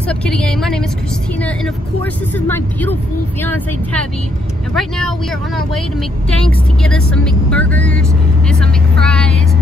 what's up, Kitty Gang? My name is Christina, and of course, this is my beautiful fiance, Tabby. And right now, we are on our way to McDanks to get us some McBurgers and some McFries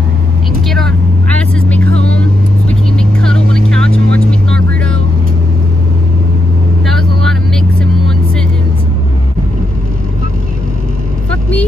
and get our asses McHome so we can McCuddle on the couch and watch McNaruto. That was a lot of mix in one sentence. Fuck you. Fuck me?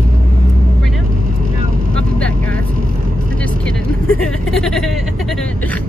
Right now? No. I'll be back, guys. I'm just kidding.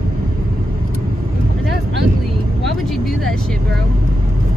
That's ugly. Why would you do that shit, bro?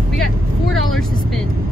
We got four dollars to spend.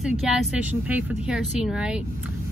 Into the gas station to pay for the kerosene, right?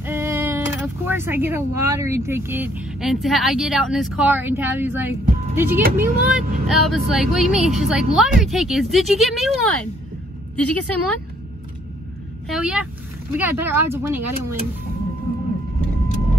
And of course, I get a lottery ticket, and I get out in this car, and Tabby's like, "Did you get me one?" And I was like, "What do you mean?" She's like, "Lottery tickets. Did you get me one? Did you get same one?" Hell yeah, we got better odds of winning. I didn't win.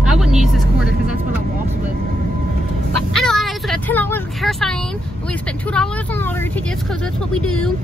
I wouldn't use this quarter because that's what I lost with. But anyways, we got ten dollars in kerosene. and We spent two dollars on lottery tickets because that's what we do.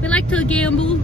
We like to gamble.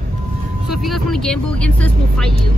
So if you guys want to gamble against us, we'll fight you.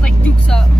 Like Duke's up.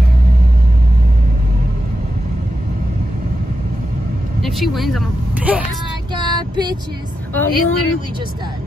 If she wins, I'm pissed. I got bitches. Oh, it literally just died.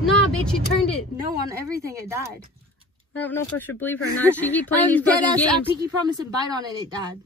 Nah, bitch, you turned it. No, on everything it died. I don't know if I should believe her or not. She keep playing I'm these fucking ass. I games. pinky promise and bite on it. It died.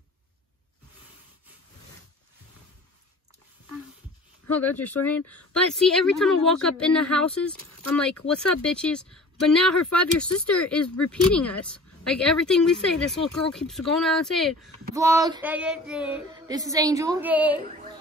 Oh, that's your sore hand. But see, every time I walk up in the houses, I'm like, "What's up, bitches?" But now her five-year sister is repeating us. Like everything we say, this little girl keeps going around saying, "Vlog." This is Angel.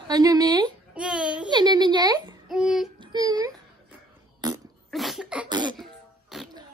And you're me. Mhm.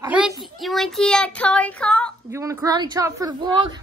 I You want, you want to see a toy call? You want a karate chop for the vlog?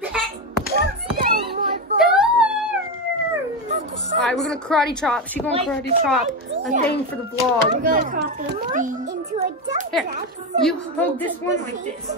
Alright, we're gonna karate chop. She gonna karate chop a thing for the vlog. We're gonna call this thing. into a Here, dump you hold this one like this.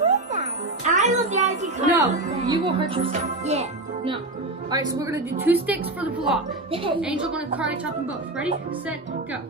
I will actually call No, you will hurt yourself. Yeah. No. Alright, so we're gonna do two sticks for the vlog. Angel gonna karate chop them both. Ready, set, go.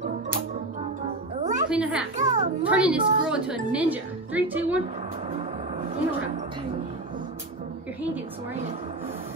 Clean the half. Turning this girl into a ninja. Three, two, one. One more time. Your hand gets sore.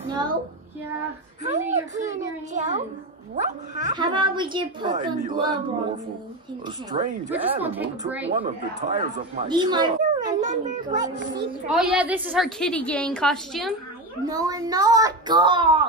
No. Yeah. Honey, you're hurting your hand. What happened? How about we get put I some glove on me? A strange We're just gonna animal took one of the tires of my Be my truck. Remember what she Oh yeah, this is her kitty gang costume. no and not gosh.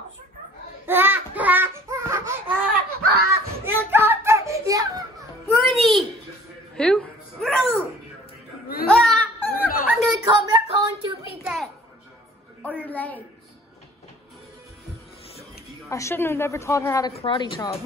Ever taught her how to karate chop.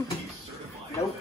Nope.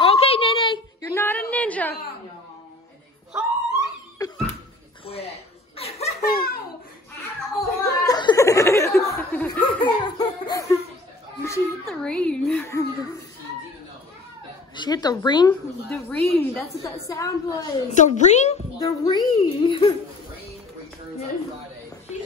Okay, Nene, you're not a ninja. she hit the ring. she hit the ring? The ring. That's what that sound was. The ring? The ring.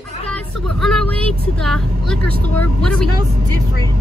Guys, so we're on our way to the liquor store. What are we? smells different.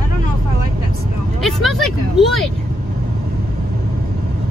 I don't know if I like that smell. It smells like wood.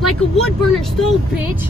Like a wood burner stove, bitch.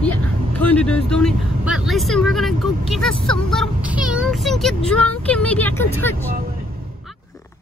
Yeah, kinda does, don't it? But listen, we're gonna go get us some little kings and get drunk and maybe I can touch.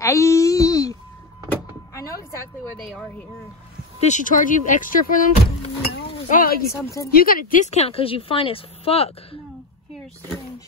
Hey! I know exactly where they are here. Did she charge you extra for them? No, Oh, you- something? You got a discount because you fine as fuck. No, here's change.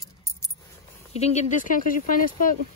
You didn't get a discount because you fine as fuck? No.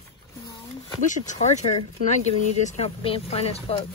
We should charge her for not giving you a discount for being fine as fuck.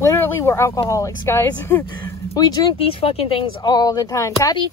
Literally, we're alcoholics, guys. we drink these fucking things all the time. Tabby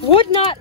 would not.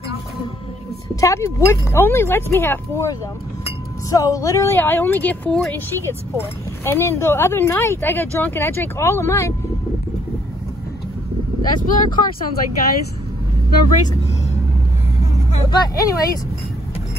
Tabby would only lets me have four of them. So literally, I only get four and she gets four. And then the other night, I got drunk and I drank all of mine. That's what our car sounds like, guys. The race. But anyways,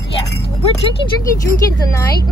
yeah, we're drinking, drinking, drinking tonight.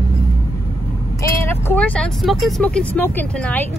And of course, I'm smoking, smoking, smoking tonight.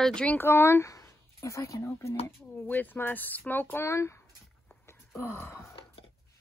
Got our drink on If I can open it. with my smoke on.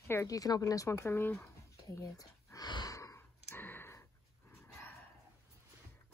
Here, you can open this one for me. Take it.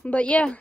But yeah.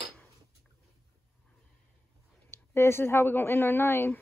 This is how we're gonna end our night.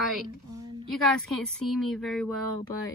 Alright. You guys can't see me very well, but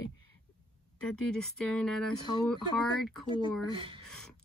that dude is staring at us hardcore.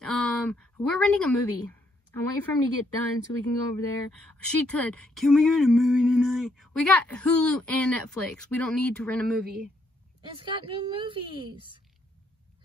Um, we're renting a movie. I'm waiting for him to get done so we can go over there. She said, Can we rent a movie tonight? We got Hulu and Netflix. We don't need to rent a movie. It's got new movies.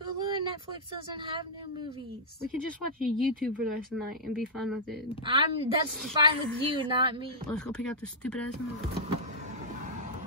Hulu and Netflix doesn't have new movies. We could just watch YouTube for the rest of the night and be fine with it. I'm that's fine with you, not me. Let's go pick out this stupid ass movie.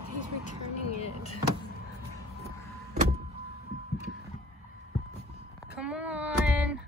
He's returning it. Come on.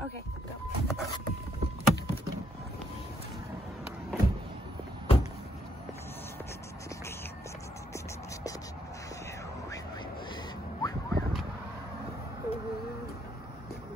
Okay, go.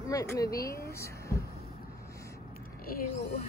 Rent movies. Ew.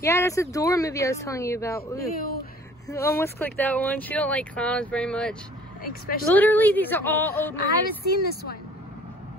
Yeah, that's a door movie I was telling you about. Ew. Almost clicked that one. She don't like clowns very much. Especially Literally, these are all old movies. I haven't seen this one.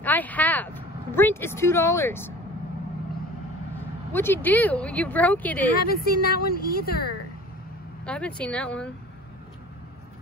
I have. Rent is two dollars. What'd you do? You broke it. In. I haven't seen that one either. I haven't seen that one.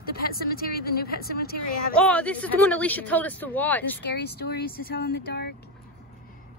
The Pet Sematary, the new Pet Sematary. I haven't Oh, this new is the one Alicia Cemetery. told us to watch. The scary stories to tell in the dark.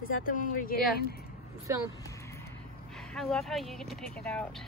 Is that the one we're getting? Yeah. Film. I love how you get to pick it out.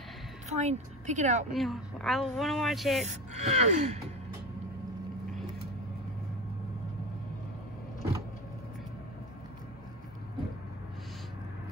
Fine, pick it out. No, I want to watch it.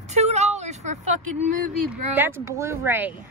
Two dollars fucking movie, bro. That's Blu-ray.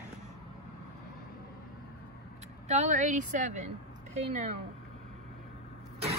dollar eighty-seven. Pay now. And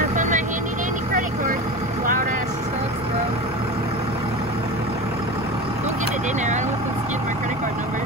I found my handy dandy credit card. Loud ass stuff, bro. Don't get it in there. I don't want to skip my credit card number.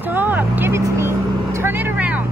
Stop. Give it to me. Turn it around.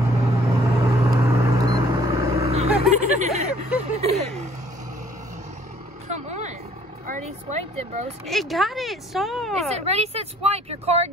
Come on. Already swiped it, bro. It got it. Stop. It said ready, set, swipe. Your card.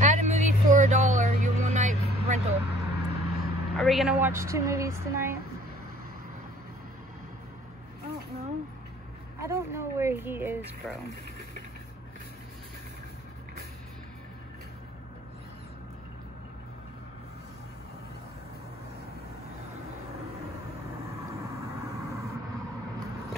Add a movie for a dollar. Your one night rental. Are we gonna watch two movies tonight? I don't know. I don't know where he is, bro.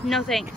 No thanks.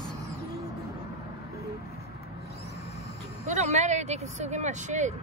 It don't matter. They can still get my shit.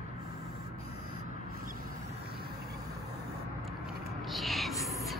Yes.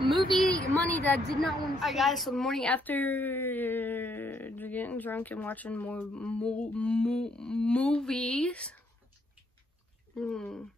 movie money that I did not want to Alright guys, so the morning after uh, getting drunk and watching more mo- mo- movies. Mm.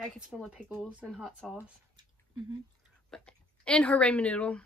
I could smell the pickles and hot sauce. Mm Mhm. But, and her ramen noodle.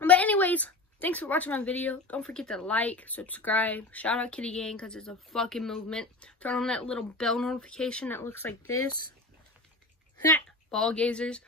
But anyways, thanks for watching my video. Don't forget to like, subscribe, shout out Kitty Gang because it's a fucking movement. Turn on that little bell notification that looks like this. Ball gazers.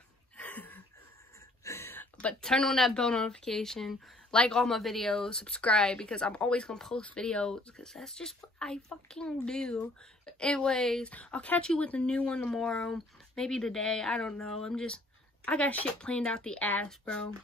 but turn on that bell notification like all my videos subscribe because i'm always gonna post videos because that's just what i fucking do anyways i'll catch you with a new one tomorrow maybe today i don't know i'm just i got shit planned out the ass bro